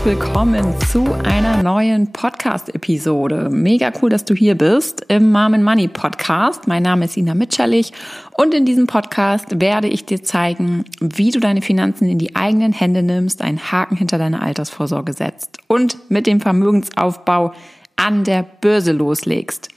herzlich willkommen zu einer neuen Podcast-Episode. Mega cool, dass du hier bist im Mom Money Podcast. Mein Name ist Ina Mitscherlich und in diesem Podcast werde ich dir zeigen, wie du deine Finanzen in die eigenen Hände nimmst, einen Haken hinter deine Altersvorsorge setzt und mit dem Vermögensaufbau an der Börse loslegst.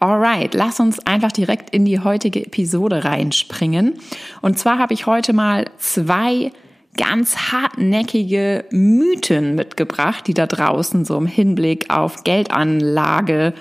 Alright, lass uns einfach direkt in die heutige Episode reinspringen. Und zwar habe ich heute mal zwei ganz hartnäckige Mythen mitgebracht, die da draußen so im Hinblick auf Geldanlage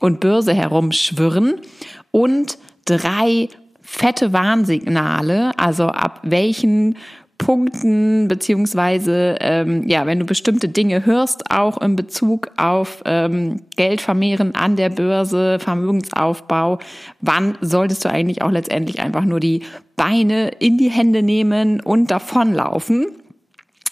und Börse herumschwirren. Und drei fette Warnsignale, also ab welchen Punkten, beziehungsweise ähm, ja, wenn du bestimmte Dinge hörst, auch in Bezug auf ähm, Geld vermehren an der Börse, Vermögensaufbau, wann solltest du eigentlich auch letztendlich einfach nur die Beine in die Hände nehmen und davonlaufen?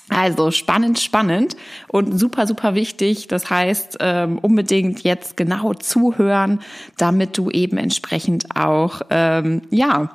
Also spannend, spannend und super, super wichtig. Das heißt, ähm, unbedingt jetzt genau zuhören, damit du eben entsprechend auch, ähm, ja,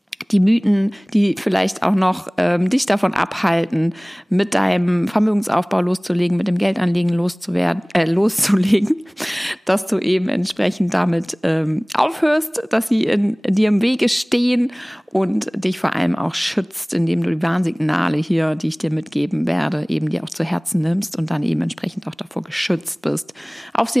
die Mythen, die vielleicht auch noch ähm, dich davon abhalten, mit deinem Vermögensaufbau loszulegen, mit dem Geldanlegen loszuwerden, äh, loszulegen, dass du eben entsprechend damit ähm, aufhörst, dass sie in, in dir im Wege stehen und dich vor allem auch schützt, indem du die Warnsignale hier, die ich dir mitgeben werde, eben dir auch zu Herzen nimmst und dann eben entsprechend auch davor geschützt bist, auf sie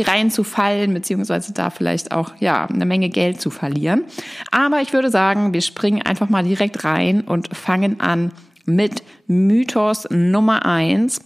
reinzufallen, beziehungsweise da vielleicht auch, ja, eine Menge Geld zu verlieren. Aber ich würde sagen, wir springen einfach mal direkt rein und fangen an mit Mythos Nummer eins.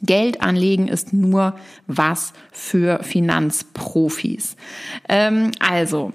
Geld anlegen ist nur was für Finanzprofis. Ähm, also,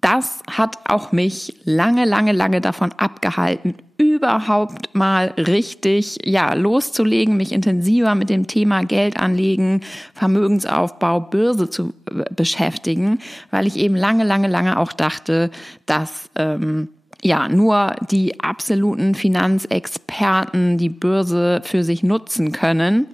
das hat auch mich lange, lange, lange davon abgehalten, überhaupt mal richtig, ja, loszulegen, mich intensiver mit dem Thema Geld anlegen, Vermögensaufbau, Börse zu äh, beschäftigen, weil ich eben lange, lange, lange auch dachte, dass, ähm, ja, nur die absoluten Finanzexperten die Börse für sich nutzen können.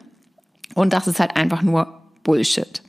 Und das ist halt einfach nur Bullshit.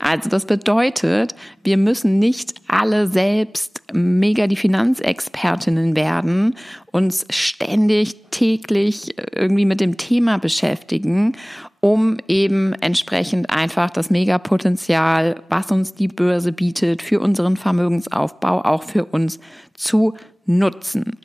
Also das bedeutet, wir müssen nicht alle selbst mega die Finanzexpertinnen werden, uns ständig, täglich irgendwie mit dem Thema beschäftigen, um eben entsprechend einfach das Megapotenzial, was uns die Börse bietet, für unseren Vermögensaufbau auch für uns zu nutzen.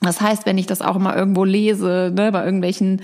Das heißt, wenn ich das auch immer irgendwo lese, ne, bei irgendwelchen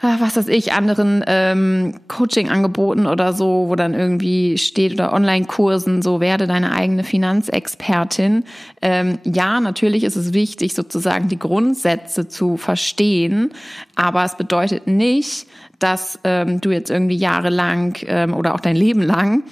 was weiß ich, anderen ähm, Coaching-Angeboten oder so, wo dann irgendwie steht oder Online-Kursen, so werde deine eigene Finanzexpertin. Ähm, ja, natürlich ist es wichtig, sozusagen die Grundsätze zu verstehen, aber es bedeutet nicht, dass ähm, du jetzt irgendwie jahrelang ähm, oder auch dein Leben lang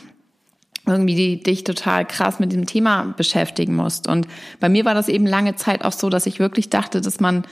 irgendwie die, dich total krass mit dem Thema beschäftigen musst. Und bei mir war das eben lange Zeit auch so, dass ich wirklich dachte, dass man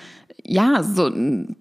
ja, so,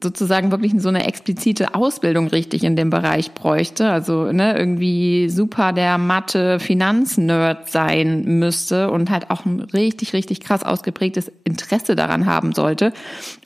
sozusagen wirklich so eine explizite Ausbildung richtig in dem Bereich bräuchte. Also, ne, irgendwie super der Mathe Finanznerd sein müsste und halt auch ein richtig, richtig krass ausgeprägtes Interesse daran haben sollte,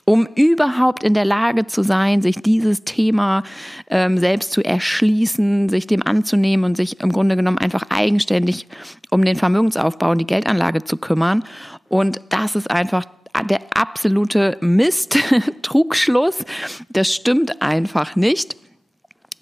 um überhaupt in der Lage zu sein, sich dieses Thema ähm, selbst zu erschließen, sich dem anzunehmen und sich im Grunde genommen einfach eigenständig um den Vermögensaufbau und die Geldanlage zu kümmern. Und das ist einfach der absolute Mist, Trugschluss. Das stimmt einfach nicht.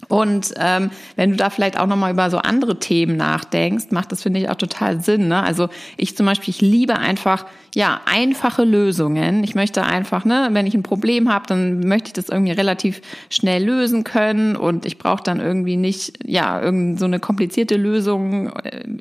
Und ähm, wenn du da vielleicht auch nochmal über so andere Themen nachdenkst, macht das, finde ich, auch total Sinn. Ne? Also ich zum Beispiel, ich liebe einfach, ja, einfache Lösungen. Ich möchte einfach, ne, wenn ich ein Problem habe, dann möchte ich das irgendwie relativ schnell lösen können und ich brauche dann irgendwie nicht, ja, irgend so eine komplizierte Lösung.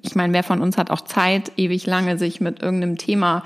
Ich meine, wer von uns hat auch Zeit, ewig lange sich mit irgendeinem Thema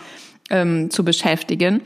ähm, zu beschäftigen.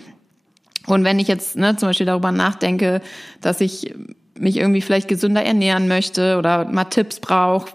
Und wenn ich jetzt ne, zum Beispiel darüber nachdenke, dass ich mich irgendwie vielleicht gesünder ernähren möchte oder mal Tipps brauche,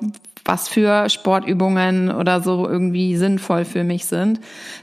was für Sportübungen oder so irgendwie sinnvoll für mich sind,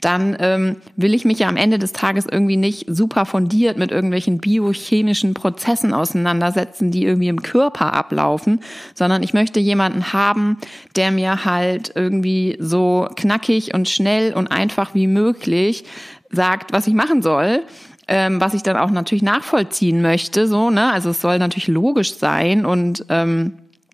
dann ähm, will ich mich ja am Ende des Tages irgendwie nicht super fundiert mit irgendwelchen biochemischen Prozessen auseinandersetzen, die irgendwie im Körper ablaufen, sondern ich möchte jemanden haben, der mir halt irgendwie so knackig und schnell und einfach wie möglich sagt, was ich machen soll ähm, was ich dann auch natürlich nachvollziehen möchte, so, ne? Also es soll natürlich logisch sein und ähm,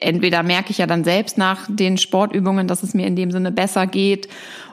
entweder merke ich ja dann selbst nach den Sportübungen, dass es mir in dem Sinne besser geht.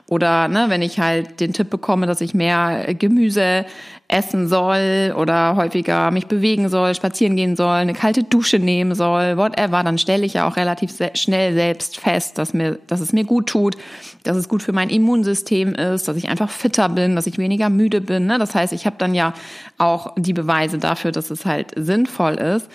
Oder ne, wenn ich halt den Tipp bekomme, dass ich mehr Gemüse essen soll oder häufiger mich bewegen soll, spazieren gehen soll, eine kalte Dusche nehmen soll, whatever, dann stelle ich ja auch relativ schnell selbst fest, dass mir, dass es mir gut tut, dass es gut für mein Immunsystem ist, dass ich einfach fitter bin, dass ich weniger müde bin. Ne? Das heißt, ich habe dann ja auch die Beweise dafür, dass es halt sinnvoll ist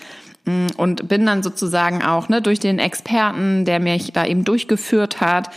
und bin dann sozusagen auch ne, durch den Experten, der mich da eben durchgeführt hat,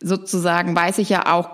sozusagen weiß ich ja auch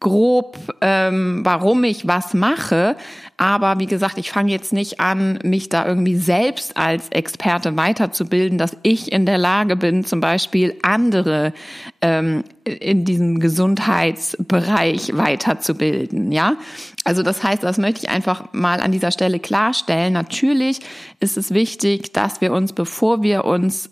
grob, ähm, warum ich was mache. Aber wie gesagt, ich fange jetzt nicht an, mich da irgendwie selbst als Experte weiterzubilden, dass ich in der Lage bin, zum Beispiel andere ähm, in diesem Gesundheitsbereich weiterzubilden. Ja, also das heißt, das möchte ich einfach mal an dieser Stelle klarstellen. Natürlich ist es wichtig, dass wir uns, bevor wir uns,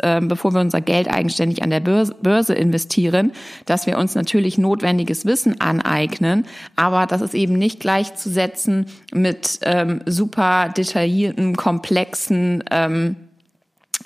äh, bevor wir unser Geld eigenständig an der Börse, Börse investieren, dass wir uns natürlich notwendiges Wissen aneignen. Aber das ist eben nicht gleichzusetzen mit ähm, super detaillierten, komplexen ähm,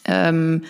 ähm,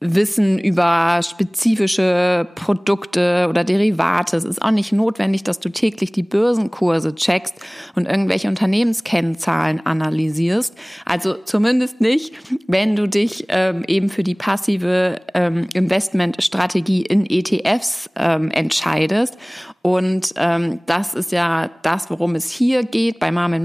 Wissen über spezifische Produkte oder Derivate. Es ist auch nicht notwendig, dass du täglich die Börsenkurse checkst und irgendwelche Unternehmenskennzahlen analysierst. Also zumindest nicht, wenn du dich ähm, eben für die passive ähm, Investmentstrategie in ETFs ähm, entscheidest. Und ähm, das ist ja das, worum es hier geht bei Mom and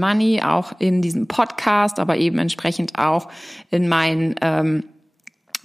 Money, auch in diesem Podcast, aber eben entsprechend auch in meinen ähm,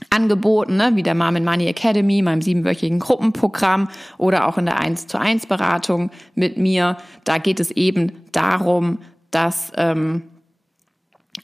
Angeboten, ne, wie der Mom and Money Academy, meinem siebenwöchigen Gruppenprogramm oder auch in der 1 zu 1 Beratung mit mir. Da geht es eben darum, dass ähm,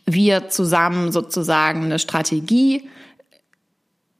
wir zusammen sozusagen eine Strategie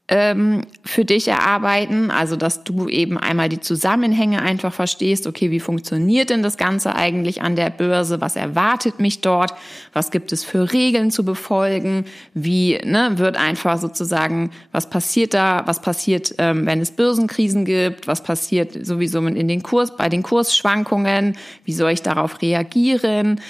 ähm, für dich erarbeiten, also dass du eben einmal die Zusammenhänge einfach verstehst, okay, wie funktioniert denn das Ganze eigentlich an der Börse, was erwartet mich dort, was gibt es für Regeln zu befolgen, wie ne, wird einfach sozusagen, was passiert da, was passiert, ähm, wenn es Börsenkrisen gibt, was passiert sowieso in den Kurs, bei den Kursschwankungen, wie soll ich darauf reagieren,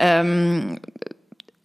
ähm,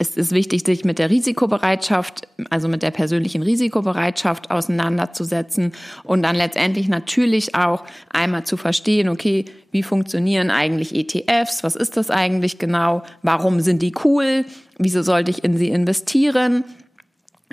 es ist wichtig, sich mit der Risikobereitschaft, also mit der persönlichen Risikobereitschaft auseinanderzusetzen und dann letztendlich natürlich auch einmal zu verstehen, okay, wie funktionieren eigentlich ETFs? Was ist das eigentlich genau? Warum sind die cool? Wieso sollte ich in sie investieren?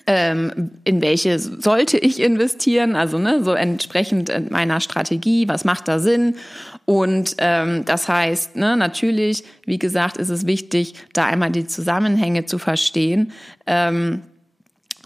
ähm, in welche sollte ich investieren, also ne, so entsprechend meiner Strategie, was macht da Sinn und ähm, das heißt, ne, natürlich, wie gesagt, ist es wichtig, da einmal die Zusammenhänge zu verstehen. Ähm,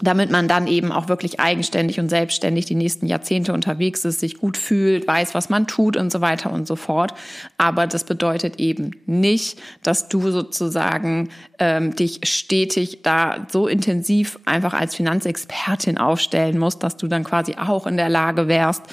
damit man dann eben auch wirklich eigenständig und selbstständig die nächsten Jahrzehnte unterwegs ist, sich gut fühlt, weiß, was man tut und so weiter und so fort. Aber das bedeutet eben nicht, dass du sozusagen ähm, dich stetig da so intensiv einfach als Finanzexpertin aufstellen musst, dass du dann quasi auch in der Lage wärst,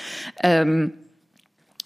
ähm,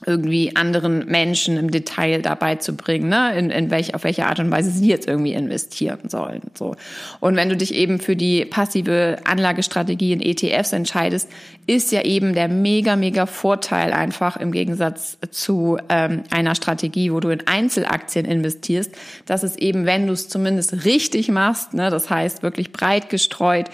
irgendwie anderen Menschen im Detail dabei zu bringen, ne? in, in welch, auf welche Art und Weise sie jetzt irgendwie investieren sollen. So. Und wenn du dich eben für die passive Anlagestrategie in ETFs entscheidest, ist ja eben der mega, mega Vorteil einfach im Gegensatz zu ähm, einer Strategie, wo du in Einzelaktien investierst, dass es eben, wenn du es zumindest richtig machst, ne, das heißt wirklich breit gestreut,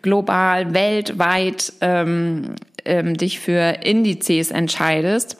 global, weltweit ähm, ähm, dich für Indizes entscheidest,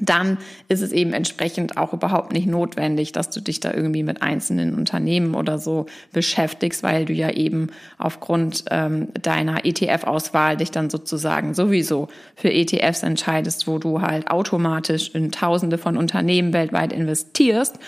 dann ist es eben entsprechend auch überhaupt nicht notwendig, dass du dich da irgendwie mit einzelnen Unternehmen oder so beschäftigst, weil du ja eben aufgrund ähm, deiner ETF-Auswahl dich dann sozusagen sowieso für ETFs entscheidest, wo du halt automatisch in Tausende von Unternehmen weltweit investierst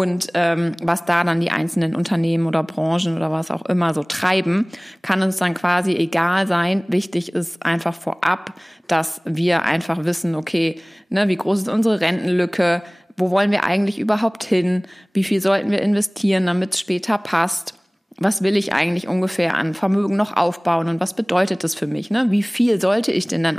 und ähm, was da dann die einzelnen Unternehmen oder Branchen oder was auch immer so treiben, kann uns dann quasi egal sein. Wichtig ist einfach vorab, dass wir einfach wissen, okay, ne, wie groß ist unsere Rentenlücke, wo wollen wir eigentlich überhaupt hin, wie viel sollten wir investieren, damit es später passt was will ich eigentlich ungefähr an Vermögen noch aufbauen und was bedeutet das für mich? Ne? Wie viel sollte ich denn dann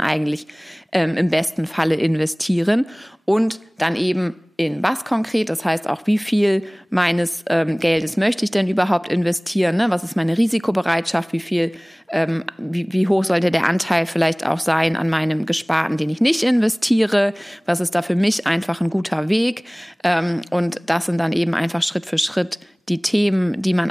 eigentlich ähm, im besten Falle investieren? Und dann eben in was konkret, das heißt auch, wie viel meines ähm, Geldes möchte ich denn überhaupt investieren? Ne? Was ist meine Risikobereitschaft? Wie viel, ähm, wie, wie hoch sollte der Anteil vielleicht auch sein an meinem Gesparten, den ich nicht investiere? Was ist da für mich einfach ein guter Weg? Ähm, und das sind dann eben einfach Schritt für Schritt die Themen, die man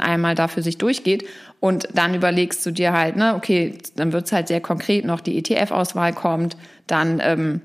einmal da für sich durchgeht. Und dann überlegst du dir halt, ne, okay, dann wird's halt sehr konkret noch, die ETF-Auswahl kommt, dann ähm,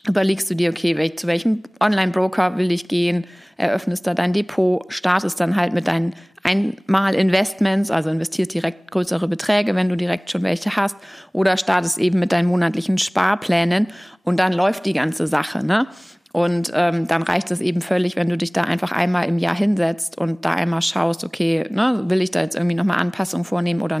überlegst du dir, okay, zu welchem Online-Broker will ich gehen, eröffnest da dein Depot, startest dann halt mit deinen Einmal-Investments, also investierst direkt größere Beträge, wenn du direkt schon welche hast, oder startest eben mit deinen monatlichen Sparplänen und dann läuft die ganze Sache, ne? Und ähm, dann reicht es eben völlig, wenn du dich da einfach einmal im Jahr hinsetzt und da einmal schaust, okay, ne, will ich da jetzt irgendwie nochmal Anpassungen vornehmen oder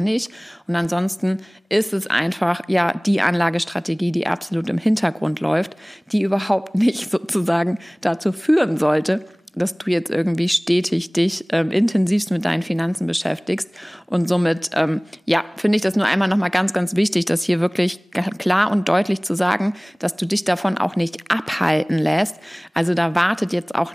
nicht? Und ansonsten ist es einfach ja die Anlagestrategie, die absolut im Hintergrund läuft, die überhaupt nicht sozusagen dazu führen sollte, dass du jetzt irgendwie stetig dich ähm, intensivst mit deinen Finanzen beschäftigst. Und somit, ähm, ja, finde ich das nur einmal nochmal ganz, ganz wichtig, dass hier wirklich klar und deutlich zu sagen, dass du dich davon auch nicht abhalten lässt. Also da wartet jetzt auch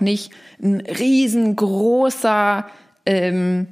nicht ein riesengroßer, ähm,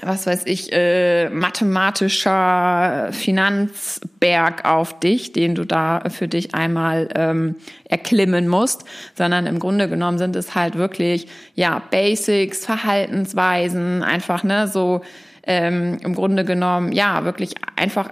was weiß ich, äh, mathematischer Finanzberg auf dich, den du da für dich einmal ähm, erklimmen musst, sondern im Grunde genommen sind es halt wirklich, ja, Basics, Verhaltensweisen, einfach, ne, so ähm, im Grunde genommen, ja, wirklich einfach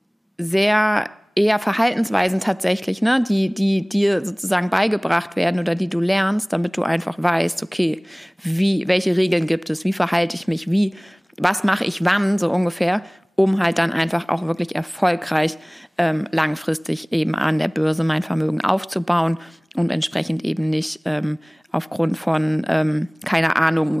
sehr eher Verhaltensweisen tatsächlich, ne, die, die dir sozusagen beigebracht werden oder die du lernst, damit du einfach weißt, okay, wie, welche Regeln gibt es, wie verhalte ich mich, wie was mache ich wann, so ungefähr, um halt dann einfach auch wirklich erfolgreich ähm, langfristig eben an der Börse mein Vermögen aufzubauen und entsprechend eben nicht ähm, aufgrund von, ähm, keine Ahnung,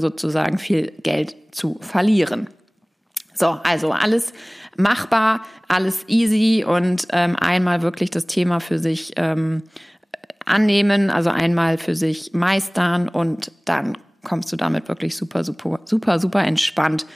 sozusagen viel Geld zu verlieren. So, also alles machbar, alles easy und ähm, einmal wirklich das Thema für sich ähm, annehmen, also einmal für sich meistern und dann kommst du damit wirklich super, super, super, super entspannt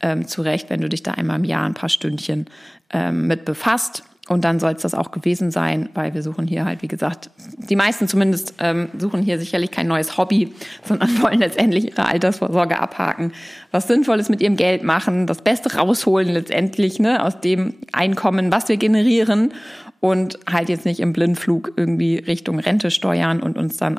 ähm, zurecht, wenn du dich da einmal im Jahr ein paar Stündchen ähm, mit befasst. Und dann soll es das auch gewesen sein, weil wir suchen hier halt, wie gesagt, die meisten zumindest ähm, suchen hier sicherlich kein neues Hobby, sondern wollen letztendlich ihre Altersvorsorge abhaken, was Sinnvolles mit ihrem Geld machen, das Beste rausholen letztendlich ne, aus dem Einkommen, was wir generieren und halt jetzt nicht im Blindflug irgendwie Richtung Rente steuern und uns dann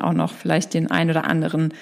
auch noch vielleicht den ein oder anderen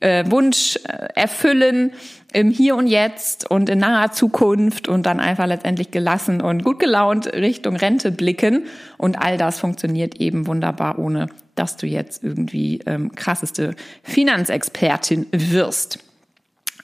äh, Wunsch äh, erfüllen im Hier und Jetzt und in naher Zukunft und dann einfach letztendlich gelassen und gut gelaunt Richtung Rente blicken. Und all das funktioniert eben wunderbar, ohne dass du jetzt irgendwie ähm, krasseste Finanzexpertin wirst.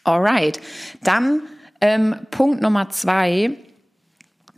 Alright, dann ähm, Punkt Nummer zwei.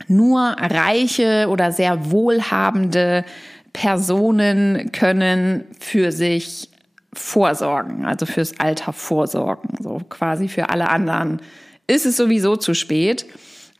Nur reiche oder sehr wohlhabende Personen können für sich vorsorgen, also fürs Alter vorsorgen. So quasi für alle anderen ist es sowieso zu spät.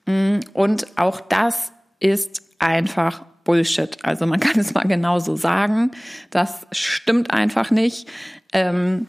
Mm, und auch das ist einfach Bullshit. Also man kann es mal genauso sagen. Das stimmt einfach nicht. Ähm,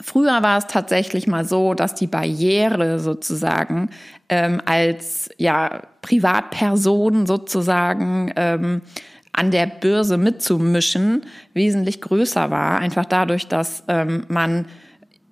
früher war es tatsächlich mal so, dass die Barriere sozusagen ähm, als ja Privatperson sozusagen ähm, an der Börse mitzumischen, wesentlich größer war. Einfach dadurch, dass ähm, man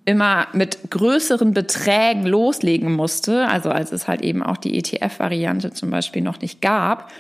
immer mit größeren Beträgen loslegen musste, also als es halt eben auch die ETF-Variante zum Beispiel noch nicht gab,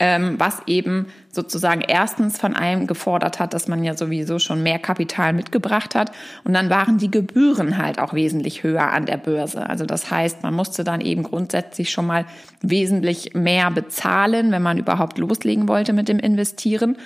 was eben sozusagen erstens von einem gefordert hat, dass man ja sowieso schon mehr Kapital mitgebracht hat und dann waren die Gebühren halt auch wesentlich höher an der Börse. Also das heißt, man musste dann eben grundsätzlich schon mal wesentlich mehr bezahlen, wenn man überhaupt loslegen wollte mit dem Investieren.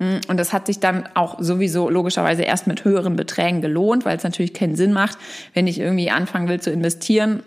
Und das hat sich dann auch sowieso logischerweise erst mit höheren Beträgen gelohnt, weil es natürlich keinen Sinn macht, wenn ich irgendwie anfangen will zu investieren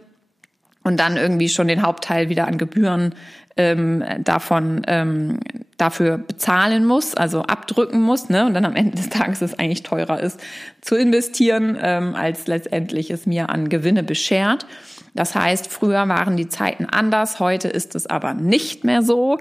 und dann irgendwie schon den Hauptteil wieder an Gebühren ähm, davon ähm, dafür bezahlen muss, also abdrücken muss, ne? Und dann am Ende des Tages es eigentlich teurer ist zu investieren, ähm, als letztendlich es mir an Gewinne beschert. Das heißt, früher waren die Zeiten anders, heute ist es aber nicht mehr so.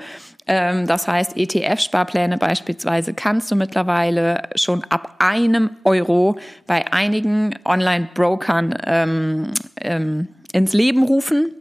Ähm, das heißt, ETF-Sparpläne beispielsweise kannst du mittlerweile schon ab einem Euro bei einigen Online-Brokern ähm, ähm, ins Leben rufen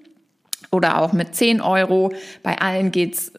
oder auch mit 10 Euro. Bei allen geht's,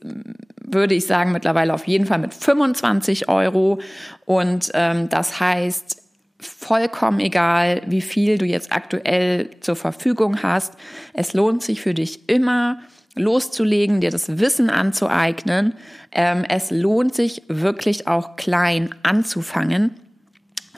würde ich sagen, mittlerweile auf jeden Fall mit 25 Euro. Und ähm, das heißt, vollkommen egal, wie viel du jetzt aktuell zur Verfügung hast. Es lohnt sich für dich immer loszulegen, dir das Wissen anzueignen. Ähm, es lohnt sich wirklich auch klein anzufangen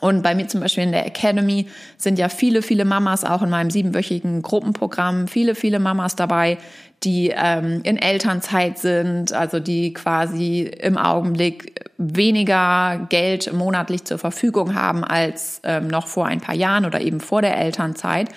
Und bei mir zum Beispiel in der Academy sind ja viele, viele Mamas auch in meinem siebenwöchigen Gruppenprogramm, viele, viele Mamas dabei, die ähm, in Elternzeit sind, also die quasi im Augenblick weniger Geld monatlich zur Verfügung haben als ähm, noch vor ein paar Jahren oder eben vor der Elternzeit.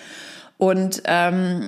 Und ähm,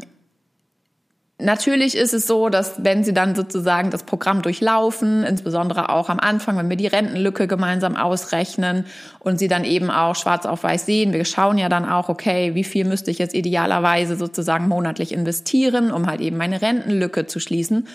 Natürlich ist es so, dass wenn Sie dann sozusagen das Programm durchlaufen, insbesondere auch am Anfang, wenn wir die Rentenlücke gemeinsam ausrechnen und Sie dann eben auch schwarz auf weiß sehen, wir schauen ja dann auch, okay, wie viel müsste ich jetzt idealerweise sozusagen monatlich investieren, um halt eben meine Rentenlücke zu schließen.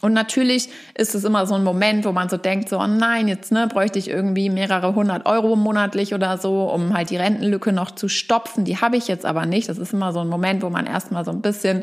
Und natürlich ist es immer so ein Moment, wo man so denkt, so, oh nein, jetzt ne, bräuchte ich irgendwie mehrere hundert Euro monatlich oder so, um halt die Rentenlücke noch zu stopfen. Die habe ich jetzt aber nicht. Das ist immer so ein Moment, wo man erstmal so ein bisschen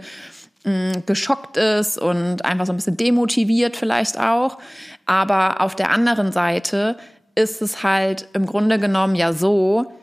mh, geschockt ist und einfach so ein bisschen demotiviert vielleicht auch. Aber auf der anderen Seite ist es halt im Grunde genommen ja so,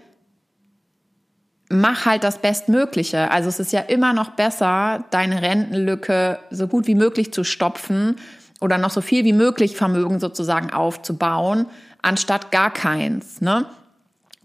mach halt das Bestmögliche. Also es ist ja immer noch besser, deine Rentenlücke so gut wie möglich zu stopfen oder noch so viel wie möglich Vermögen sozusagen aufzubauen, anstatt gar keins. Ne?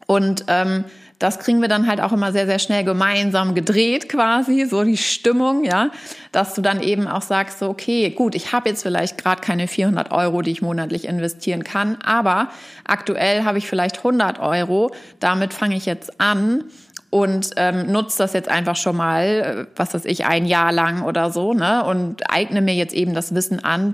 Und ähm, das kriegen wir dann halt auch immer sehr, sehr schnell gemeinsam gedreht quasi, so die Stimmung, ja, dass du dann eben auch sagst, so, okay, gut, ich habe jetzt vielleicht gerade keine 400 Euro, die ich monatlich investieren kann, aber aktuell habe ich vielleicht 100 Euro, damit fange ich jetzt an und ähm, nutze das jetzt einfach schon mal, äh, was weiß ich, ein Jahr lang oder so, ne? Und eigne mir jetzt eben das Wissen an,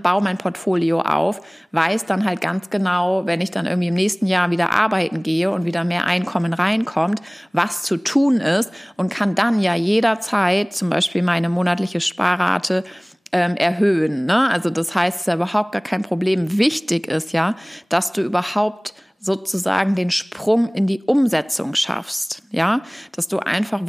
baue mein Portfolio auf, weiß dann halt ganz genau, wenn ich dann irgendwie im nächsten Jahr wieder arbeiten gehe und wieder mehr Einkommen reinkommt, was zu tun ist und kann dann ja jederzeit zum Beispiel meine monatliche Sparrate ähm, erhöhen. Ne? Also das heißt, es ist ja überhaupt gar kein Problem. Wichtig ist ja, dass du überhaupt sozusagen den Sprung in die Umsetzung schaffst, ja, dass du einfach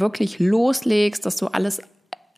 wirklich loslegst, dass du alles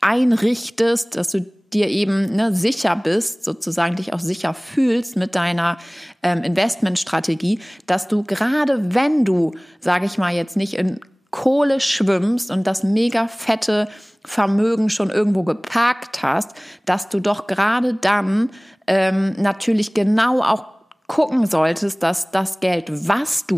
einrichtest, dass du dir eben ne, sicher bist, sozusagen dich auch sicher fühlst mit deiner ähm, Investmentstrategie, dass du gerade wenn du, sage ich mal jetzt nicht in Kohle schwimmst und das mega fette Vermögen schon irgendwo geparkt hast, dass du doch gerade dann ähm, natürlich genau auch gucken solltest, dass das Geld, was du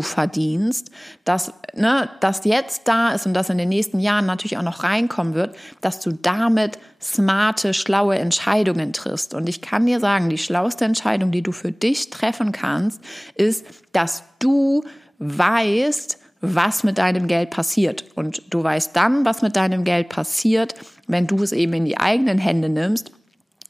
verdienst, dass ne, das jetzt da ist und das in den nächsten Jahren natürlich auch noch reinkommen wird, dass du damit smarte, schlaue Entscheidungen triffst. Und ich kann dir sagen, die schlauste Entscheidung, die du für dich treffen kannst, ist, dass du weißt, was mit deinem Geld passiert. Und du weißt dann, was mit deinem Geld passiert, wenn du es eben in die eigenen Hände nimmst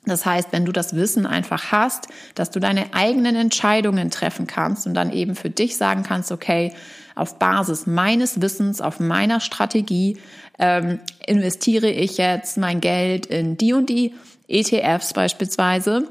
das heißt, wenn du das Wissen einfach hast, dass du deine eigenen Entscheidungen treffen kannst und dann eben für dich sagen kannst, okay, auf Basis meines Wissens, auf meiner Strategie ähm, investiere ich jetzt mein Geld in die und die ETFs beispielsweise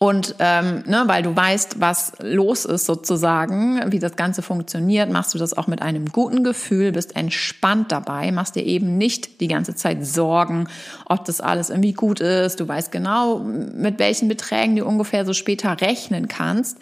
und ähm, ne, weil du weißt, was los ist sozusagen, wie das Ganze funktioniert, machst du das auch mit einem guten Gefühl, bist entspannt dabei, machst dir eben nicht die ganze Zeit Sorgen, ob das alles irgendwie gut ist. Du weißt genau, mit welchen Beträgen du ungefähr so später rechnen kannst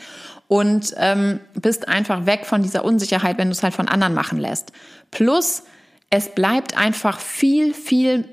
und ähm, bist einfach weg von dieser Unsicherheit, wenn du es halt von anderen machen lässt. Plus, es bleibt einfach viel, viel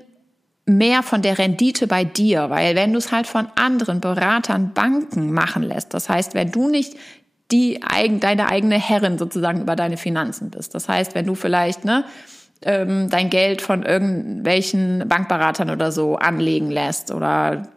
mehr von der Rendite bei dir, weil wenn du es halt von anderen Beratern, Banken machen lässt, das heißt, wenn du nicht die deine eigene Herrin sozusagen über deine Finanzen bist, das heißt, wenn du vielleicht ne ähm, dein Geld von irgendwelchen Bankberatern oder so anlegen lässt oder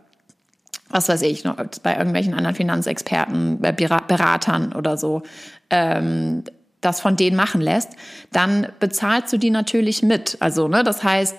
was weiß ich, noch bei irgendwelchen anderen Finanzexperten, Beratern oder so, ähm, das von denen machen lässt, dann bezahlst du die natürlich mit. Also, ne, das heißt,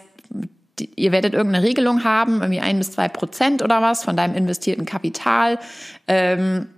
ihr werdet irgendeine Regelung haben, irgendwie ein bis zwei Prozent oder was von deinem investierten Kapital. Ähm,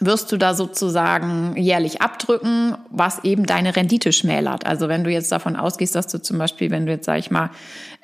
wirst du da sozusagen jährlich abdrücken, was eben deine Rendite schmälert. Also wenn du jetzt davon ausgehst, dass du zum Beispiel, wenn du jetzt, sag ich mal,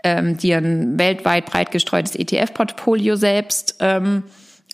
ähm, dir ein weltweit breit gestreutes ETF-Portfolio selbst ähm,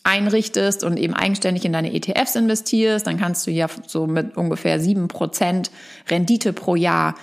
einrichtest und eben eigenständig in deine ETFs investierst, dann kannst du ja so mit ungefähr sieben Prozent Rendite pro Jahr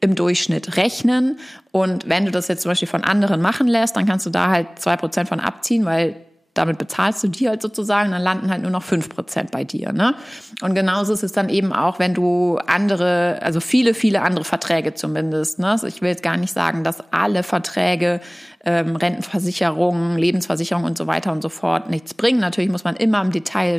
im Durchschnitt rechnen. Und wenn du das jetzt zum Beispiel von anderen machen lässt, dann kannst du da halt zwei Prozent von abziehen, weil damit bezahlst du die halt sozusagen, dann landen halt nur noch fünf Prozent bei dir. Ne? Und genauso ist es dann eben auch, wenn du andere, also viele, viele andere Verträge zumindest. Ne? Also ich will jetzt gar nicht sagen, dass alle Verträge, ähm, Rentenversicherungen, Lebensversicherung und so weiter und so fort nichts bringen. Natürlich muss man immer im Detail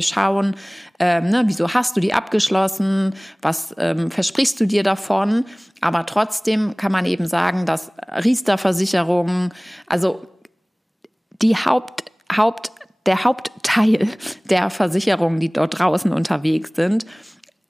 schauen, ähm, ne, wieso hast du die abgeschlossen, was ähm, versprichst du dir davon. Aber trotzdem kann man eben sagen, dass Riester-Versicherungen, also die Haupt Haupt, der Hauptteil der Versicherungen, die dort draußen unterwegs sind,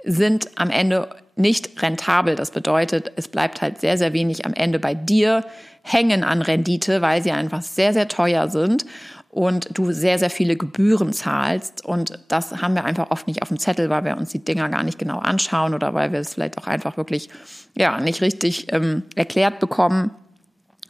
sind am Ende nicht rentabel. Das bedeutet, es bleibt halt sehr, sehr wenig am Ende bei dir hängen an Rendite, weil sie einfach sehr, sehr teuer sind und du sehr, sehr viele Gebühren zahlst. Und das haben wir einfach oft nicht auf dem Zettel, weil wir uns die Dinger gar nicht genau anschauen oder weil wir es vielleicht auch einfach wirklich ja nicht richtig ähm, erklärt bekommen,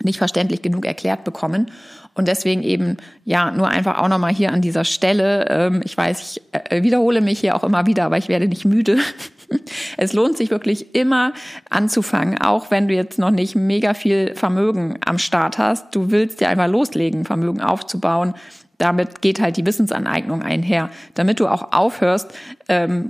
nicht verständlich genug erklärt bekommen. Und deswegen eben, ja, nur einfach auch nochmal hier an dieser Stelle. Ähm, ich weiß, ich äh, wiederhole mich hier auch immer wieder, aber ich werde nicht müde. es lohnt sich wirklich immer anzufangen, auch wenn du jetzt noch nicht mega viel Vermögen am Start hast. Du willst ja einmal loslegen, Vermögen aufzubauen damit geht halt die Wissensaneignung einher, damit du auch aufhörst, ähm,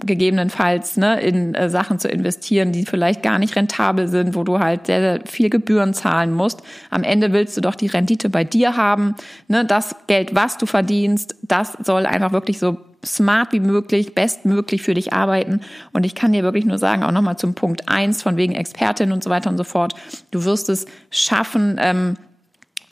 gegebenenfalls ne, in äh, Sachen zu investieren, die vielleicht gar nicht rentabel sind, wo du halt sehr, sehr viel Gebühren zahlen musst. Am Ende willst du doch die Rendite bei dir haben. Ne? Das Geld, was du verdienst, das soll einfach wirklich so smart wie möglich, bestmöglich für dich arbeiten. Und ich kann dir wirklich nur sagen, auch nochmal zum Punkt eins von wegen Expertin und so weiter und so fort. Du wirst es schaffen, ähm,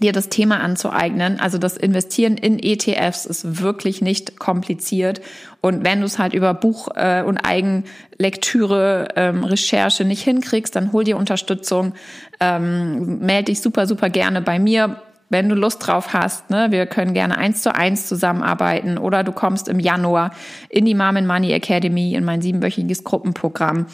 dir das Thema anzueignen. Also das Investieren in ETFs ist wirklich nicht kompliziert. Und wenn du es halt über Buch äh, und Eigenlektüre, ähm, Recherche nicht hinkriegst, dann hol dir Unterstützung. Ähm, melde dich super, super gerne bei mir wenn du Lust drauf hast, ne, wir können gerne eins zu eins zusammenarbeiten oder du kommst im Januar in die Mom and Money Academy in mein siebenwöchiges Gruppenprogramm.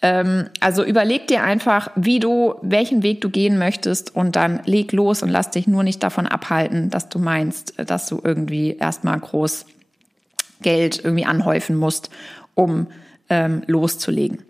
Ähm, also überleg dir einfach, wie du, welchen Weg du gehen möchtest und dann leg los und lass dich nur nicht davon abhalten, dass du meinst, dass du irgendwie erstmal groß Geld irgendwie anhäufen musst, um ähm, loszulegen.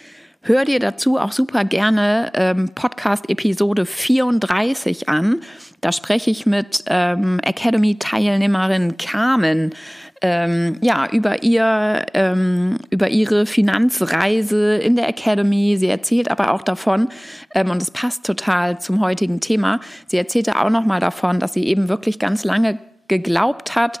Hör dir dazu auch super gerne ähm, Podcast-Episode 34 an. Da spreche ich mit ähm, Academy-Teilnehmerin Carmen ähm, ja, über ihr, ähm, über ihre Finanzreise in der Academy. Sie erzählt aber auch davon, ähm, und es passt total zum heutigen Thema. Sie erzählte auch nochmal davon, dass sie eben wirklich ganz lange geglaubt hat,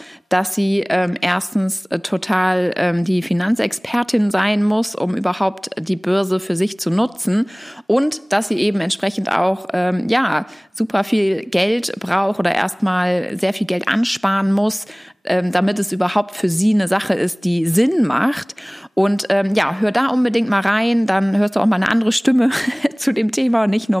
dass sie ähm, erstens äh, total ähm, die Finanzexpertin sein muss, um überhaupt die Börse für sich zu nutzen und dass sie eben entsprechend auch ähm, ja super viel Geld braucht oder erstmal sehr viel Geld ansparen muss, ähm, damit es überhaupt für sie eine Sache ist, die Sinn macht. Und ähm, ja, hör da unbedingt mal rein, dann hörst du auch mal eine andere Stimme zu dem Thema und nicht nur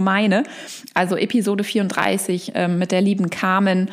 meine. Also Episode 34 ähm, mit der lieben Carmen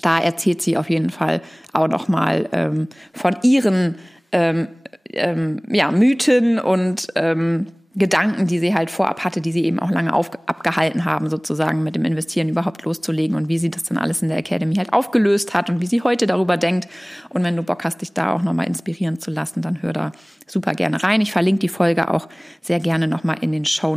da erzählt sie auf jeden Fall auch nochmal ähm, von ihren ähm, ähm, ja, Mythen und ähm, Gedanken, die sie halt vorab hatte, die sie eben auch lange auf, abgehalten haben, sozusagen mit dem Investieren überhaupt loszulegen und wie sie das dann alles in der Academy halt aufgelöst hat und wie sie heute darüber denkt. Und wenn du Bock hast, dich da auch nochmal inspirieren zu lassen, dann hör da super gerne rein. Ich verlinke die Folge auch sehr gerne nochmal in den Show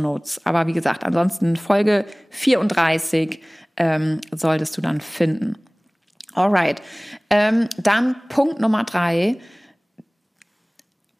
Notes. Aber wie gesagt, ansonsten Folge 34 ähm, solltest du dann finden. Alright. Ähm, dann Punkt Nummer drei,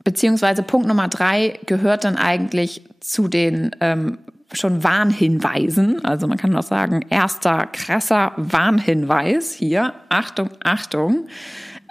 beziehungsweise Punkt Nummer drei gehört dann eigentlich zu den ähm, schon Warnhinweisen. Also man kann auch sagen, erster krasser Warnhinweis hier. Achtung, Achtung.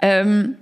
Ähm,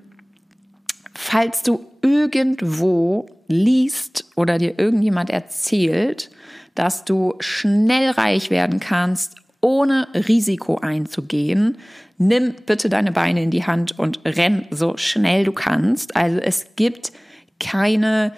falls du irgendwo liest oder dir irgendjemand erzählt, dass du schnell reich werden kannst, ohne Risiko einzugehen, nimm bitte deine Beine in die Hand und renn so schnell du kannst. Also es gibt keine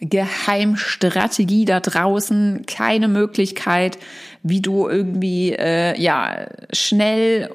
Geheimstrategie da draußen, keine Möglichkeit, wie du irgendwie äh, ja schnell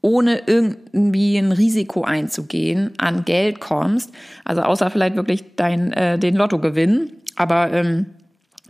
ohne irgendwie ein Risiko einzugehen an Geld kommst. Also außer vielleicht wirklich dein äh, den Lottogewinn, aber ähm,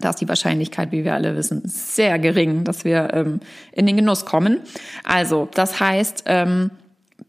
da ist die Wahrscheinlichkeit, wie wir alle wissen, sehr gering, dass wir ähm, in den Genuss kommen. Also, das heißt, ähm,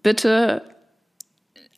bitte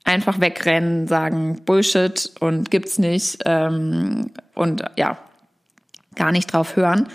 einfach wegrennen, sagen Bullshit und gibt's nicht ähm, und ja, gar nicht drauf hören.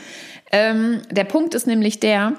Ähm, der Punkt ist nämlich der,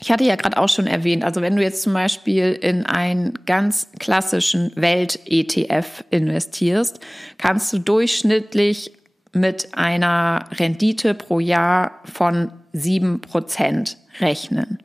ich hatte ja gerade auch schon erwähnt, also wenn du jetzt zum Beispiel in einen ganz klassischen Welt-ETF investierst, kannst du durchschnittlich mit einer Rendite pro Jahr von sieben Prozent rechnen.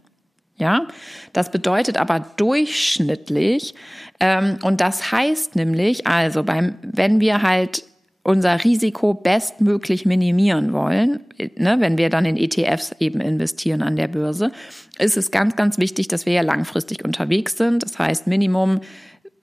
Ja, das bedeutet aber durchschnittlich, ähm, und das heißt nämlich, also beim, wenn wir halt unser Risiko bestmöglich minimieren wollen, ne, wenn wir dann in ETFs eben investieren an der Börse, ist es ganz, ganz wichtig, dass wir ja langfristig unterwegs sind. Das heißt Minimum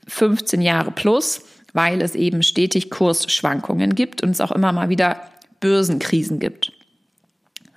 15 Jahre plus, weil es eben stetig Kursschwankungen gibt und es auch immer mal wieder Börsenkrisen gibt.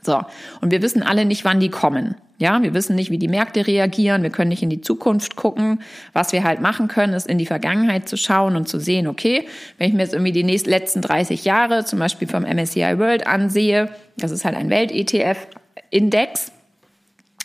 So, und wir wissen alle nicht, wann die kommen. Ja, wir wissen nicht, wie die Märkte reagieren. Wir können nicht in die Zukunft gucken. Was wir halt machen können, ist in die Vergangenheit zu schauen und zu sehen, okay, wenn ich mir jetzt irgendwie die nächsten, letzten 30 Jahre zum Beispiel vom MSCI World ansehe, das ist halt ein Welt-ETF-Index,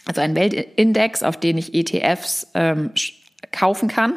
also ein Weltindex, auf den ich ETFs ähm, kaufen kann,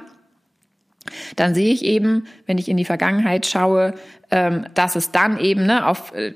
dann sehe ich eben, wenn ich in die Vergangenheit schaue, ähm, dass es dann eben ne, auf, äh,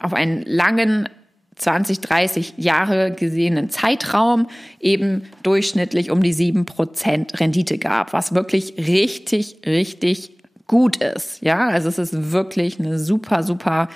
auf einen langen 20, 30 Jahre gesehenen Zeitraum eben durchschnittlich um die sieben Prozent Rendite gab, was wirklich richtig, richtig gut ist. Ja, also es ist wirklich eine super, super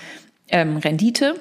ähm, Rendite.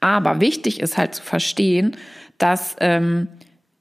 Aber wichtig ist halt zu verstehen, dass ähm,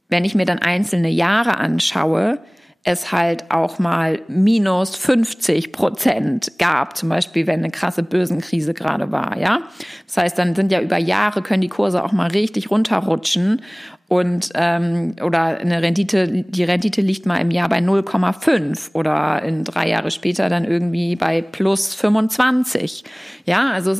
wenn ich mir dann einzelne Jahre anschaue, es halt auch mal minus 50 Prozent gab, zum Beispiel wenn eine krasse Börsenkrise gerade war, ja. Das heißt, dann sind ja über Jahre können die Kurse auch mal richtig runterrutschen und ähm, oder eine Rendite, die Rendite liegt mal im Jahr bei 0,5 oder in drei Jahre später dann irgendwie bei plus 25. Ja, also es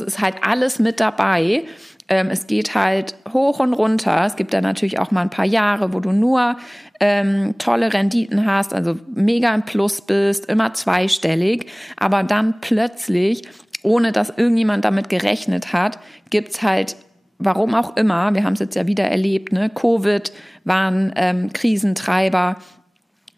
ist halt alles mit dabei. Ähm, es geht halt hoch und runter. Es gibt dann natürlich auch mal ein paar Jahre, wo du nur ähm, tolle Renditen hast, also mega im Plus bist, immer zweistellig, aber dann plötzlich, ohne dass irgendjemand damit gerechnet hat, gibt's halt warum auch immer, wir haben es jetzt ja wieder erlebt, ne? Covid waren ähm, Krisentreiber,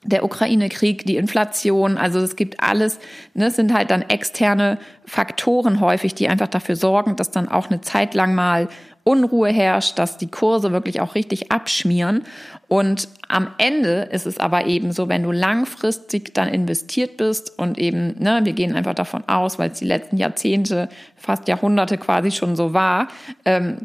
der Ukraine-Krieg, die Inflation, also es gibt alles, ne, sind halt dann externe Faktoren häufig, die einfach dafür sorgen, dass dann auch eine Zeit lang mal Unruhe herrscht, dass die Kurse wirklich auch richtig abschmieren. Und am Ende ist es aber eben so, wenn du langfristig dann investiert bist und eben, ne, wir gehen einfach davon aus, weil es die letzten Jahrzehnte, fast Jahrhunderte quasi schon so war, ähm,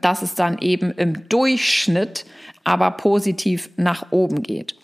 dass es dann eben im Durchschnitt aber positiv nach oben geht.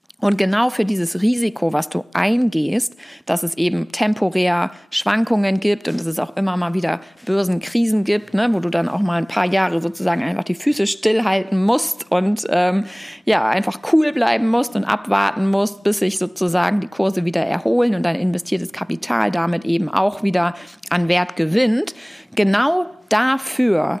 Und genau für dieses Risiko, was du eingehst, dass es eben temporär Schwankungen gibt und dass es auch immer mal wieder Börsenkrisen gibt, ne, wo du dann auch mal ein paar Jahre sozusagen einfach die Füße stillhalten musst und ähm, ja einfach cool bleiben musst und abwarten musst, bis sich sozusagen die Kurse wieder erholen und dein investiertes Kapital damit eben auch wieder an Wert gewinnt. Genau dafür,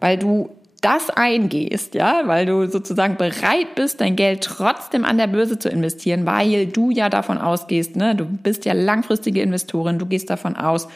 weil du das eingehst, ja, weil du sozusagen bereit bist, dein Geld trotzdem an der Börse zu investieren, weil du ja davon ausgehst, ne, du bist ja langfristige Investorin, du gehst davon aus,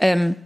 ähm,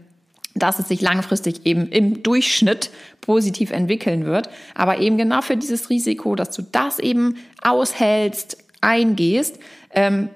dass es sich langfristig eben im Durchschnitt positiv entwickeln wird. Aber eben genau für dieses Risiko, dass du das eben aushältst, eingehst, ähm,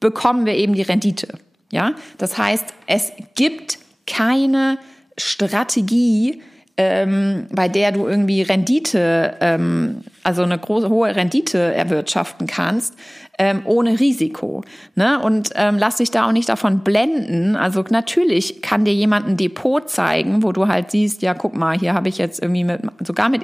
bekommen wir eben die Rendite. Ja, das heißt, es gibt keine Strategie, ähm, bei der du irgendwie Rendite, ähm, also eine große hohe Rendite erwirtschaften kannst, ähm, ohne Risiko. Ne? Und ähm, lass dich da auch nicht davon blenden. Also natürlich kann dir jemand ein Depot zeigen, wo du halt siehst, ja, guck mal, hier habe ich jetzt irgendwie mit, sogar mit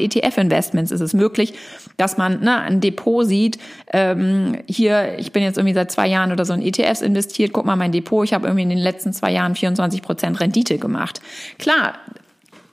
ETF-Investments ist es möglich, dass man ne, ein Depot sieht, ähm, hier, ich bin jetzt irgendwie seit zwei Jahren oder so in ETFs investiert, guck mal mein Depot, ich habe irgendwie in den letzten zwei Jahren 24 Prozent Rendite gemacht. Klar,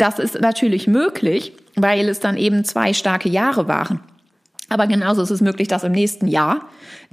das ist natürlich möglich, weil es dann eben zwei starke Jahre waren. Aber genauso ist es möglich, dass im nächsten Jahr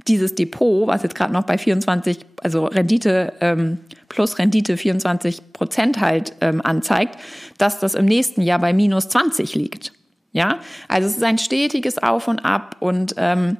dieses Depot, was jetzt gerade noch bei 24, also Rendite ähm, plus Rendite 24 Prozent halt ähm, anzeigt, dass das im nächsten Jahr bei minus 20 liegt. Ja, also es ist ein stetiges Auf und Ab und ähm,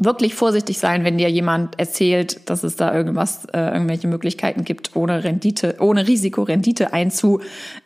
wirklich vorsichtig sein, wenn dir jemand erzählt, dass es da irgendwas, äh, irgendwelche Möglichkeiten gibt, ohne Rendite, ohne Risiko Rendite einzu,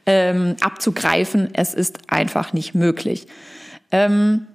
ähm, abzugreifen. Es ist einfach nicht möglich. Ähm,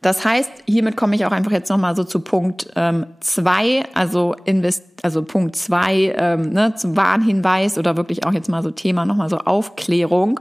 das heißt, hiermit komme ich auch einfach jetzt nochmal so zu Punkt ähm, zwei, also invest, also Punkt zwei, ähm, ne, zum Warnhinweis oder wirklich auch jetzt mal so Thema nochmal so Aufklärung.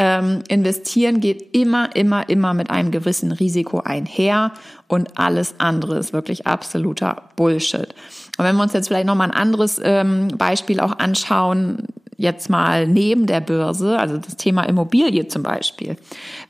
ähm, investieren geht immer, immer, immer mit einem gewissen Risiko einher und alles andere ist wirklich absoluter Bullshit. Und wenn wir uns jetzt vielleicht nochmal ein anderes ähm, Beispiel auch anschauen, jetzt mal neben der Börse, also das Thema Immobilie zum Beispiel.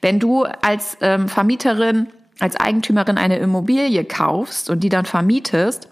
Wenn du als ähm, Vermieterin, als Eigentümerin eine Immobilie kaufst und die dann vermietest,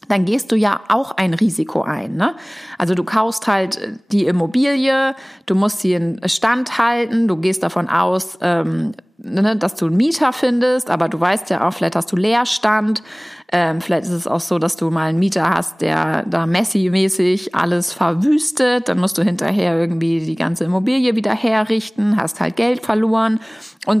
dann gehst du ja auch ein Risiko ein. Ne? Also du kaufst halt die Immobilie, du musst sie in Stand halten, du gehst davon aus, ähm, ne, dass du einen Mieter findest, aber du weißt ja auch, vielleicht hast du Leerstand, ähm, vielleicht ist es auch so, dass du mal einen Mieter hast, der da Messi-mäßig alles verwüstet, dann musst du hinterher irgendwie die ganze Immobilie wieder herrichten, hast halt Geld verloren und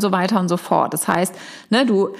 so weiter und so fort. Das heißt, ne, du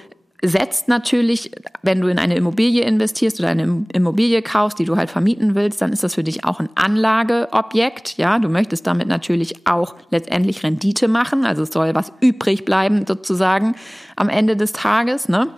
setzt natürlich, wenn du in eine Immobilie investierst oder eine Immobilie kaufst, die du halt vermieten willst, dann ist das für dich auch ein Anlageobjekt. Ja, du möchtest damit natürlich auch letztendlich Rendite machen. Also es soll was übrig bleiben sozusagen am Ende des Tages, ne?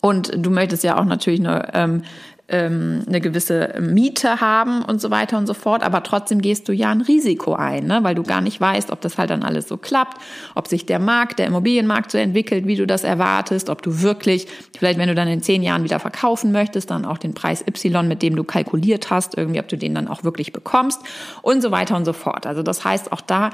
Und du möchtest ja auch natürlich eine ähm, ähm, eine gewisse Miete haben und so weiter und so fort, aber trotzdem gehst du ja ein Risiko ein, ne? weil du gar nicht weißt, ob das halt dann alles so klappt, ob sich der Markt, der Immobilienmarkt so entwickelt, wie du das erwartest, ob du wirklich, vielleicht wenn du dann in zehn Jahren wieder verkaufen möchtest, dann auch den Preis Y, mit dem du kalkuliert hast, irgendwie, ob du den dann auch wirklich bekommst und so weiter und so fort. Also das heißt, auch da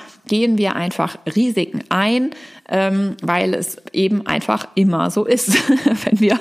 gehen wir einfach Risiken ein, ähm, weil es eben einfach immer so ist, wenn wir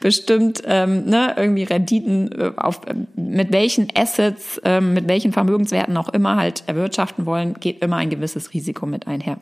bestimmt ähm, ne, irgendwie Renditen äh, auf mit welchen Assets, ähm, mit welchen Vermögenswerten auch immer halt erwirtschaften wollen, geht immer ein gewisses Risiko mit einher.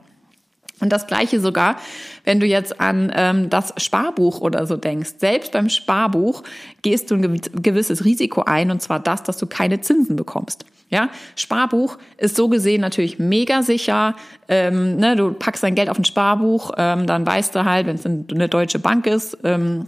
Und das Gleiche sogar, wenn du jetzt an ähm, das Sparbuch oder so denkst. Selbst beim Sparbuch gehst du ein gewisses Risiko ein, und zwar das, dass du keine Zinsen bekommst. Ja, Sparbuch ist so gesehen natürlich mega sicher. Ähm, ne, du packst dein Geld auf ein Sparbuch, ähm, dann weißt du halt, wenn es eine deutsche Bank ist, ähm,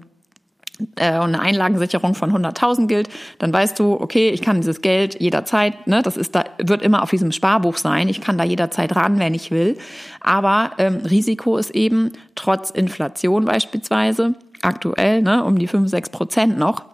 äh, und eine Einlagensicherung von 100.000 gilt, dann weißt du, okay, ich kann dieses Geld jederzeit, ne, das ist da wird immer auf diesem Sparbuch sein, ich kann da jederzeit ran, wenn ich will. Aber ähm, Risiko ist eben trotz Inflation beispielsweise aktuell ne, um die 5, 6 Prozent noch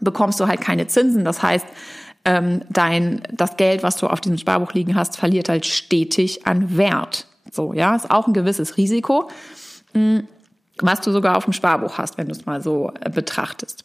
bekommst du halt keine Zinsen. Das heißt, ähm, dein das Geld, was du auf diesem Sparbuch liegen hast, verliert halt stetig an Wert. So, ja, ist auch ein gewisses Risiko. Mhm was du sogar auf dem Sparbuch hast, wenn du es mal so äh, betrachtest.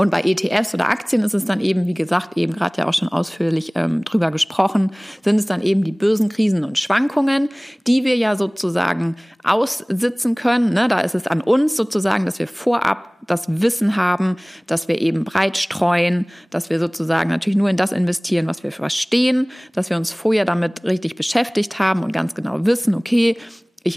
Und bei ETFs oder Aktien ist es dann eben, wie gesagt, eben gerade ja auch schon ausführlich ähm, drüber gesprochen, sind es dann eben die bösen Krisen und Schwankungen, die wir ja sozusagen aussitzen können. Ne? Da ist es an uns sozusagen, dass wir vorab das Wissen haben, dass wir eben breit streuen, dass wir sozusagen natürlich nur in das investieren, was wir verstehen, dass wir uns vorher damit richtig beschäftigt haben und ganz genau wissen, okay, ich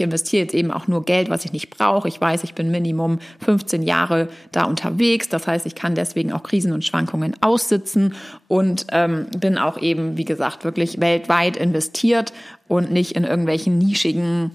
investiere jetzt eben auch nur Geld, was ich nicht brauche. Ich weiß, ich bin Minimum 15 Jahre da unterwegs. Das heißt, ich kann deswegen auch Krisen und Schwankungen aussitzen und ähm, bin auch eben, wie gesagt, wirklich weltweit investiert und nicht in irgendwelchen nischigen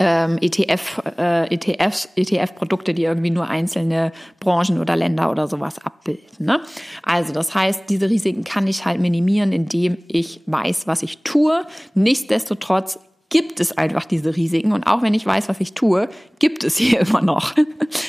ähm, ETF, äh, ETFs, ETF-Produkte, die irgendwie nur einzelne Branchen oder Länder oder sowas abbilden. Ne? Also das heißt, diese Risiken kann ich halt minimieren, indem ich weiß, was ich tue. Nichtsdestotrotz gibt es einfach diese Risiken. Und auch wenn ich weiß, was ich tue, gibt es hier immer noch.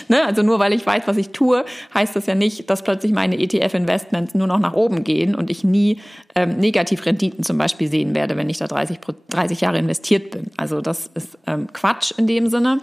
ne? Also nur weil ich weiß, was ich tue, heißt das ja nicht, dass plötzlich meine ETF-Investments nur noch nach oben gehen und ich nie ähm, Negativrenditen zum Beispiel sehen werde, wenn ich da 30, 30 Jahre investiert bin. Also das ist ähm, Quatsch in dem Sinne.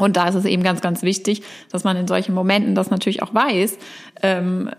Und da ist es eben ganz, ganz wichtig, dass man in solchen Momenten das natürlich auch weiß. Ähm,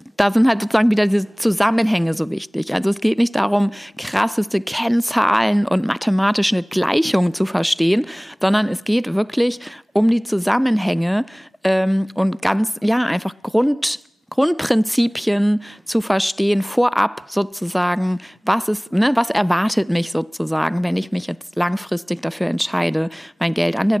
da sind halt sozusagen wieder diese Zusammenhänge so wichtig. Also es geht nicht darum, krasseste Kennzahlen und mathematische Gleichungen zu verstehen, sondern es geht wirklich um die Zusammenhänge ähm, und ganz, ja, einfach Grund, Grundprinzipien zu verstehen, vorab sozusagen, was ist, ne, was erwartet mich sozusagen, wenn ich mich jetzt langfristig dafür entscheide, mein Geld an der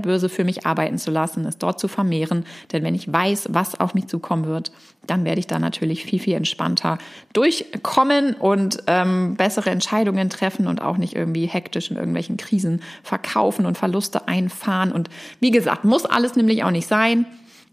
Börse für mich arbeiten zu lassen, es dort zu vermehren. Denn wenn ich weiß, was auf mich zukommen wird, dann werde ich da natürlich viel, viel entspannter durchkommen und ähm, bessere Entscheidungen treffen und auch nicht irgendwie hektisch in irgendwelchen Krisen verkaufen und Verluste einfahren. Und wie gesagt, muss alles nämlich auch nicht sein.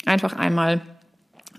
Einfach einmal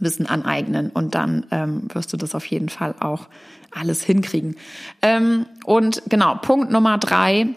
Wissen aneignen und dann ähm, wirst du das auf jeden Fall auch alles hinkriegen. Ähm, und genau, Punkt Nummer drei,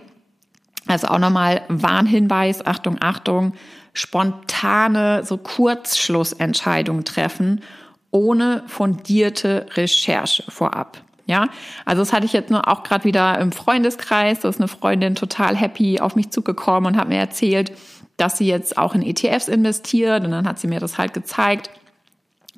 also auch nochmal Warnhinweis, Achtung, Achtung, spontane, so Kurzschlussentscheidungen treffen, ohne fundierte Recherche vorab. Ja, also das hatte ich jetzt nur auch gerade wieder im Freundeskreis. Da ist eine Freundin total happy auf mich zugekommen und hat mir erzählt, dass sie jetzt auch in ETFs investiert. Und dann hat sie mir das halt gezeigt,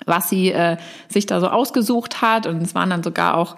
was sie äh, sich da so ausgesucht hat. Und es waren dann sogar auch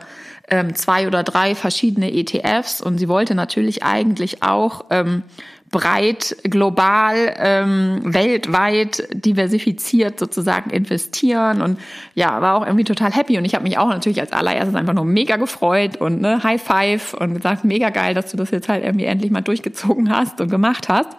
ähm, zwei oder drei verschiedene ETFs. Und sie wollte natürlich eigentlich auch ähm, breit, global, ähm, weltweit diversifiziert sozusagen investieren und ja, war auch irgendwie total happy und ich habe mich auch natürlich als allererstes einfach nur mega gefreut und ne, High Five und gesagt, mega geil, dass du das jetzt halt irgendwie endlich mal durchgezogen hast und gemacht hast.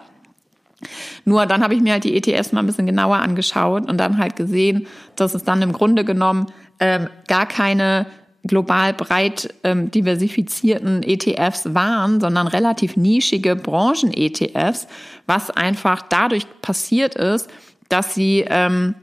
Nur dann habe ich mir halt die ETFs mal ein bisschen genauer angeschaut und dann halt gesehen, dass es dann im Grunde genommen ähm, gar keine global breit ähm, diversifizierten ETFs waren, sondern relativ nischige Branchen-ETFs, was einfach dadurch passiert ist, dass sie ähm,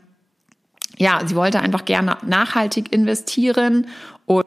ja, sie wollte einfach gerne nachhaltig investieren und,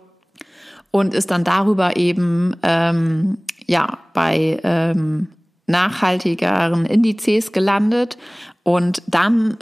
und ist dann darüber eben ähm, ja bei ähm, nachhaltigeren Indizes gelandet und dann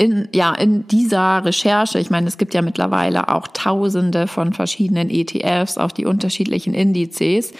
in, ja, in dieser Recherche, ich meine, es gibt ja mittlerweile auch Tausende von verschiedenen ETFs, auch die unterschiedlichen Indizes,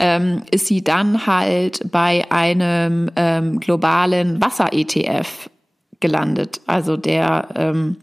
ähm, ist sie dann halt bei einem ähm, globalen Wasser-ETF gelandet, also der ähm,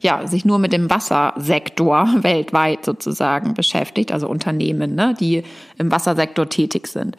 ja sich nur mit dem Wassersektor weltweit sozusagen beschäftigt, also Unternehmen, ne, die im Wassersektor tätig sind.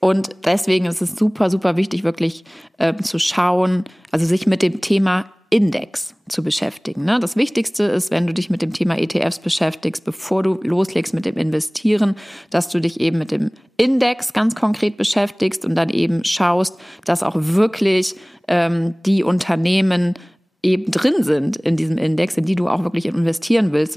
Und deswegen ist es super, super wichtig, wirklich äh, zu schauen, also sich mit dem Thema Index zu beschäftigen. Ne? Das Wichtigste ist, wenn du dich mit dem Thema ETFs beschäftigst, bevor du loslegst mit dem Investieren, dass du dich eben mit dem Index ganz konkret beschäftigst und dann eben schaust, dass auch wirklich ähm, die Unternehmen eben drin sind in diesem Index, in die du auch wirklich investieren willst.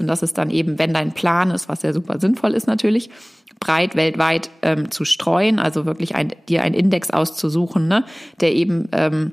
Und das ist dann eben, wenn dein Plan ist, was ja super sinnvoll ist natürlich, breit weltweit ähm, zu streuen, also wirklich ein, dir einen Index auszusuchen, ne, der eben ähm,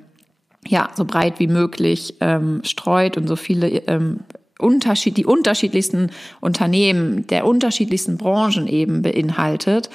ja, so breit wie möglich ähm, streut und so viele ähm, Unterschied, die unterschiedlichsten Unternehmen der unterschiedlichsten Branchen eben beinhaltet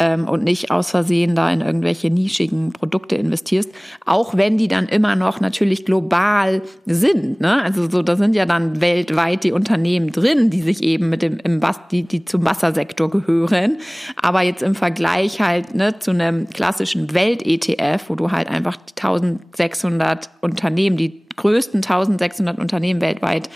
ähm, und nicht aus Versehen da in irgendwelche nischigen Produkte investierst, auch wenn die dann immer noch natürlich global sind. Ne? Also so, da sind ja dann weltweit die Unternehmen drin, die sich eben mit dem im Was, die, die zum Wassersektor gehören. Aber jetzt im Vergleich halt ne, zu einem klassischen Welt-ETF, wo du halt einfach die 1600 Unternehmen, die größten 1600 Unternehmen weltweit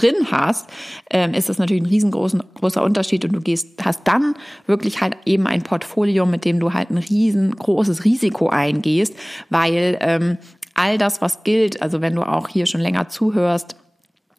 drin hast, ähm, ist das natürlich ein riesengroßer großer Unterschied und du gehst, hast dann wirklich halt eben ein Portfolio, mit dem du halt ein riesengroßes Risiko eingehst, weil ähm, all das, was gilt, also wenn du auch hier schon länger zuhörst,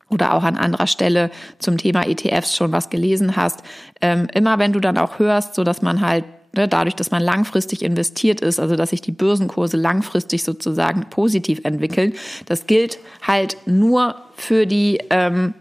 oder auch an anderer Stelle zum Thema ETFs schon was gelesen hast. Ähm, immer wenn du dann auch hörst, so dass man halt ne, dadurch, dass man langfristig investiert ist, also dass sich die Börsenkurse langfristig sozusagen positiv entwickeln. Das gilt halt nur für die ähm,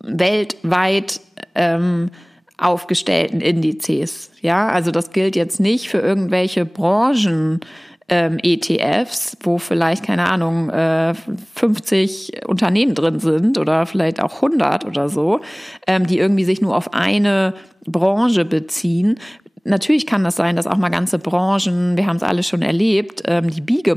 weltweit ähm, aufgestellten Indizes. Ja, also das gilt jetzt nicht für irgendwelche Branchen. Ähm, ETFs, wo vielleicht, keine Ahnung, äh, 50 Unternehmen drin sind oder vielleicht auch 100 oder so, ähm, die irgendwie sich nur auf eine Branche beziehen, natürlich kann das sein, dass auch mal ganze Branchen, wir haben es alle schon erlebt, ähm, die Biege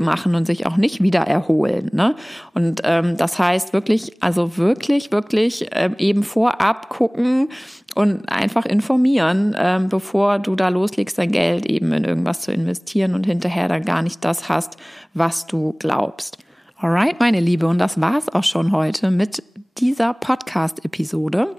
machen und sich auch nicht wieder erholen. Ne? Und ähm, das heißt wirklich, also wirklich, wirklich ähm, eben vorab gucken und einfach informieren, ähm, bevor du da loslegst, dein Geld eben in irgendwas zu investieren und hinterher dann gar nicht das hast, was du glaubst. Alright, meine Liebe, und das war's auch schon heute mit dieser Podcast-Episode.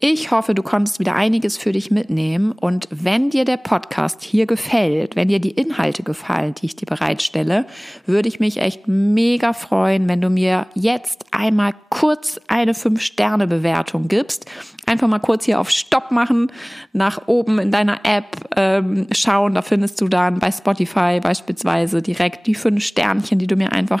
Ich hoffe, du konntest wieder einiges für dich mitnehmen und wenn dir der Podcast hier gefällt, wenn dir die Inhalte gefallen, die ich dir bereitstelle, würde ich mich echt mega freuen, wenn du mir jetzt einmal kurz eine 5-Sterne-Bewertung gibst. Einfach mal kurz hier auf Stopp machen, nach oben in deiner App ähm, schauen. Da findest du dann bei Spotify beispielsweise direkt die 5 Sternchen, die du mir einfach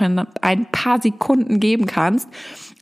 in ein paar Sekunden geben kannst.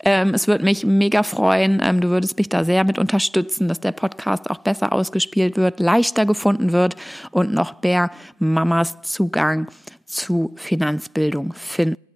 Ähm, es würde mich mega freuen. Ähm, du würdest mich da sehr mit unterstützen, dass der Podcast auch besser ausgespielt wird, leichter gefunden wird und noch mehr Mamas Zugang zu Finanzbildung finden.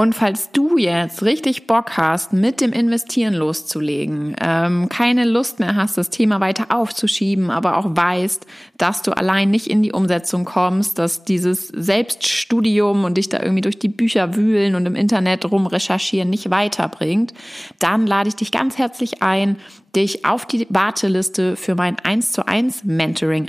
Und falls du jetzt richtig Bock hast, mit dem Investieren loszulegen, ähm, keine Lust mehr hast, das Thema weiter aufzuschieben, aber auch weißt, dass du allein nicht in die Umsetzung kommst, dass dieses Selbststudium und dich da irgendwie durch die Bücher wühlen und im Internet rum recherchieren nicht weiterbringt, dann lade ich dich ganz herzlich ein, dich auf die Warteliste für mein 1 zu 1 Mentoring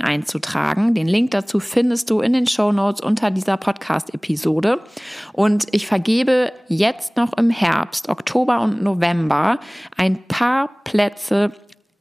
einzutragen. Den Link dazu findest du in den Show Notes unter dieser Podcast-Episode. Und ich vergebe jetzt noch im Herbst, Oktober und November ein paar Plätze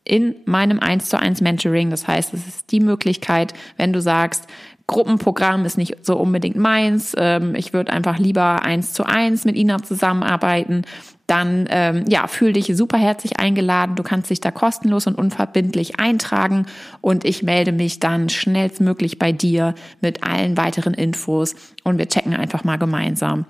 in meinem 1 zu 1 Mentoring. Das heißt, es ist die Möglichkeit, wenn du sagst, Gruppenprogramm ist nicht so unbedingt meins. Ähm, ich würde einfach lieber eins zu eins mit Ina zusammenarbeiten. Dann ähm, ja, fühl dich super herzlich eingeladen. Du kannst dich da kostenlos und unverbindlich eintragen und ich melde mich dann schnellstmöglich bei dir mit allen weiteren Infos und wir checken einfach mal gemeinsam,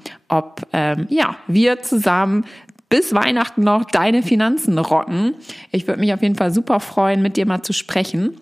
ob ähm, ja wir zusammen bis Weihnachten noch deine Finanzen rocken. Ich würde mich auf jeden Fall super freuen, mit dir mal zu sprechen.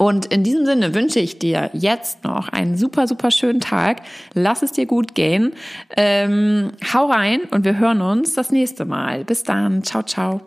Und in diesem Sinne wünsche ich dir jetzt noch einen super, super schönen Tag. Lass es dir gut gehen. Ähm, hau rein und wir hören uns das nächste Mal. Bis dann. Ciao, ciao.